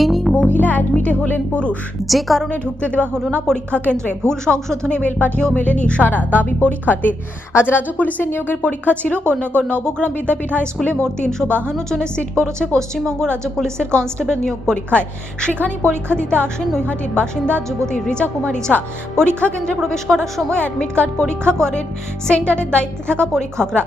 তিনি মহিলা অ্যাডমিটে হলেন পুরুষ। যে কারণে ঢুকতে দেওয়া হলো না পরীক্ষা কেন্দ্রে। ভুল সংশোধনে মেল পাঠিয়েও মেলেনি সারা দাবি পরীক্ষার্থীর। আজ রাজ্য পুলিশের নিয়োগের পরীক্ষা ছিল। কন্যাকর নবগ্রাম বিদ্যাপীঠ হাই স্কুলে মোট তিনশো বাহান্ন জনের সিট পড়েছে। পশ্চিমবঙ্গ রাজ্য পুলিশের কনস্টেবল নিয়োগ পরীক্ষায়। সেখানেই পরীক্ষা দিতে আসেন নৈহাটির বাসিন্দা যুবতী রিজা কুমারী ঝা। পরীক্ষা কেন্দ্রে প্রবেশ করার সময় অ্যাডমিট কার্ড পরীক্ষা করেন সেন্টারের দায়িত্বে থাকা পরীক্ষকরা।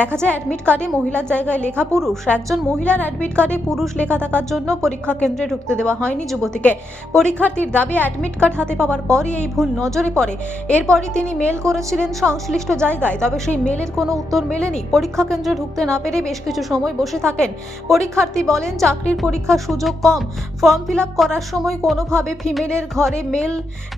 দেখা যায়, অ্যাডমিট কার্ডে মহিলার জায়গায় লেখা পুরুষ। একজন মহিলার অ্যাডমিট কার্ডে পুরুষ লেখা থাকার জন্য পরীক্ষা কেন্দ্রে ঢুকতে দেওয়া হয়নি। যুবতীকে। পরীক্ষার্থীর দাবি অ্যাডমিট কার্ড হাতে পাওয়ার পরই এই ভুল নজরে পড়ে। এরপরই তিনি মেল করেছিলেন সংশ্লিষ্ট জায়গায়, তবে সেই মেলের কোনো উত্তর মেলেনি। পরীক্ষা কেন্দ্রে ঢুকতে না পেরে বেশ কিছু সময় বসে থাকেন। পরীক্ষার্থী বলেন, চাকরির পরীক্ষার সুযোগ কম। ফর্ম ফিল করার সময় কোনোভাবে ফিমেলের ঘরে মেল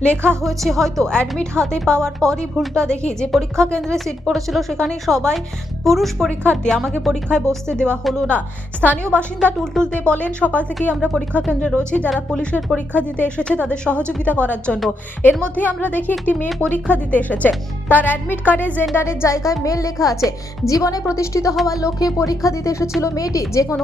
লেখা হয়েছে। হয়তো অ্যাডমিট হাতে পাওয়ার পরই ভুলটা দেখি। যে পরীক্ষা কেন্দ্রে সিট পড়েছিল সেখানে সবাই পুরুষ পরীক্ষার্থী। আমাকে পরীক্ষায় বসতে দেওয়া হলো না। স্থানীয় বাসিন্দা টুলটুলতে বলেন, সকাল থেকেই আমরা পরীক্ষা কেন্দ্রে রয়েছি। যারা পুলিশের পরীক্ষা দিতে এসেছে তাদের সহযোগিতা করার জন্য। এর মধ্যেই আমরা দেখি একটি মেয়ে পরীক্ষা দিতে এসেছে। তার অ্যাডমিট কার্ডে জেন্ডারের জায়গায় মেল লেখা আছে। জীবনে প্রতিষ্ঠিত হওয়ার লক্ষ্যে পরীক্ষা দিতে এসেছিল মেয়েটি। যে কোনো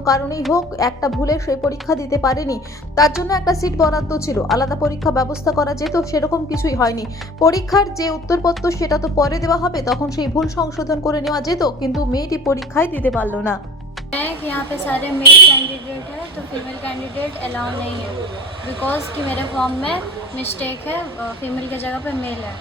কারণেই হোক, একটা ভুলে সে পরীক্ষা দিতে পারেনি। তার জন্য একটা সিট বরাদ্দ ছিল। আলাদা পরীক্ষা ব্যবস্থা করা যেত, সেরকম কিছুই হয়নি। পরীক্ষার যে উত্তরপত্র সেটা তো পরে দেওয়া হবে, তখন সেই ভুল সংশোধন করে নেওয়া যেত, কিন্তু মেয়েটি পরীক্ষায় দিতে পারল না। है कि यहाँ पे सारे मेल कैंडिडेट हैं तो फीमेल कैंडिडेट अलाउ नहीं है। बिकॉज़ कि मेरे फॉर्म में मिस्टेक है फीमेल की जगह पे मेल है।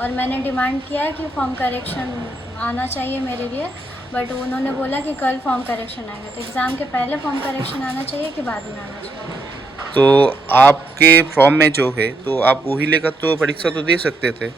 और मैंने डिमांड किया है कि फॉर्म करेक्शन आना चाहिए मेरे लिए बट उन्होंने बोला कि कल फॉर्म करेक्शन आएगा। तो एग्ज़ाम के पहले फॉर्म करेक्शन आना चाहिए कि बाद में आना चाहिए? तो आपके फॉर्म में जो है तो आप वही लेकर तो परीक्षा तो दे सकते थे?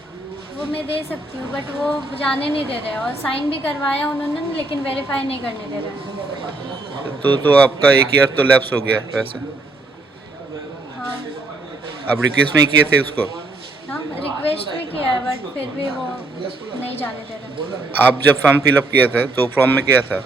वो मैं दे सकती हूँ बट वो जाने नहीं दे रहे और साइन भी करवाया उन्होंने लेकिन वेरीफाई नहीं करने दे रहे। तो तो आपका एक ईयर तो लैप्स हो गया वैसे? हाँ। आप रिक्वेस्ट नहीं किए थे उसको? हाँ रिक्वेस्ट भी किया है बट फिर भी वो नहीं जाने दे रहे। आप जब फॉर्म फिलअप किए थे तो फॉर्म में क्या था?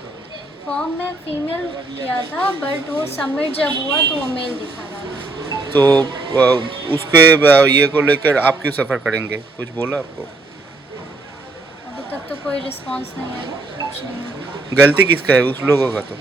फॉर्म में फीमेल किया था बट वो सबमिट जब हुआ तो वो मेल दिखा तो उसके ये को लेकर आप क्यों सफ़र करेंगे? कुछ बोला आपको? अभी तक तो कोई रिस्पांस नहीं आया है। गलती किसका है? उस लोगों का तो।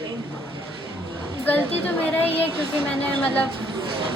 गलती तो मेरा ही है क्योंकि मैंने मतलब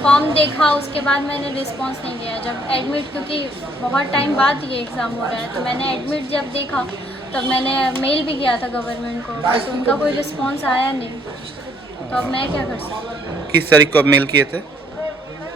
फॉर्म देखा उसके बाद मैंने रिस्पांस नहीं दिया जब एडमिट क्योंकि बहुत टाइम बाद ये एग्ज़ाम हो रहा है तो मैंने एडमिट जब देखा तब मैंने मेल भी किया था गवर्नमेंट को तो उनका कोई रिस्पांस आया नहीं। तो अब मैं क्या कर सकती किस तारीख को आप मेल किए थे?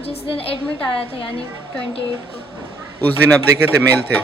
जिस दिन एडमिट आया था यानी ट्वेंटी एट को उस दिन आप देखे थे मेल थे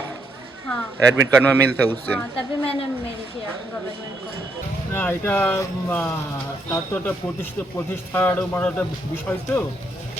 हाँ एडमिट कार्ड में मेल था उस दिन हाँ तभी मैंने मेल किया गवर्नमेंट को না এটা উম, আহ, তার তো একটা প্রতিষ্ঠা প্রতিষ্ঠার মানে একটা বিষয় তো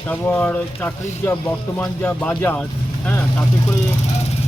তারপর চাকরির যা বর্তমান যা বাজার হ্যাঁ তাতে করে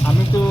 আমি তো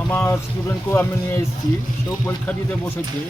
আমার স্টুডেন্টকেও আমি নিয়ে এসেছি সেও পরীক্ষা দিতে বসেছে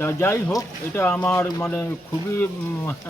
তা যাই হোক, এটা আমার মানে খুবই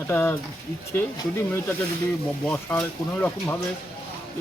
একটা ইচ্ছে। যদি মেয়েটাকে যদি বসার কোনো রকমভাবে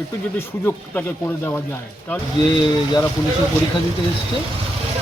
একটু যদি সুযোগ তাকে করে দেওয়া যায়, তাহলে যে যারা পুলিশের পরীক্ষা দিতে এসছে,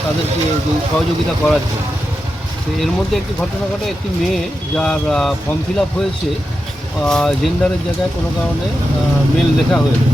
তাদেরকে সহযোগিতা করার জন্য। তো এর মধ্যে একটি ঘটনা ঘটে, একটি মেয়ে যার ফর্ম ফিল হয়েছে জেন্ডারের জায়গায় কোনো কারণে মেল লেখা হয়েছে।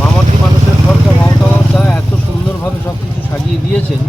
মামাটি মানুষের সরকার মমতা এত সুন্দরভাবে সব কিছু সাজিয়ে দিয়েছেন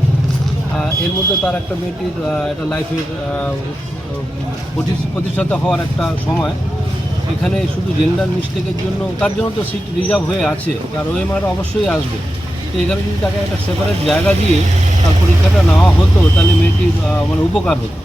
এর মধ্যে তার একটা মেয়েটির একটা লাইফের প্রতিষ্ঠাতা হওয়ার একটা সময়। এখানে শুধু জেন্ডার মিস্টেকের জন্য, তার জন্য তো সিট রিজার্ভ হয়ে আছে তার ওএমআর অবশ্যই আসবে। তো এখানে যদি তাকে একটা সেপারেট জায়গা দিয়ে তার পরীক্ষাটা নেওয়া হতো, তাহলে মেয়েটির মানে উপকার হতো।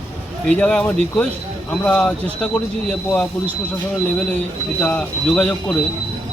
এই জায়গায় আমার রিকোয়েস্ট আমরা চেষ্টা করেছি যে পুলিশ প্রশাসনের লেভেলে এটা যোগাযোগ করে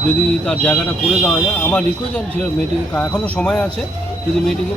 যদি তার জায়গাটা করে দেওয়া যায়। আমার রিকোয়েস্ট আমি মেয়েটিকে এখনও সময় আছে। যদি মেয়েটিকে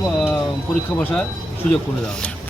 পরীক্ষা বসার সুযোগ করে দেওয়া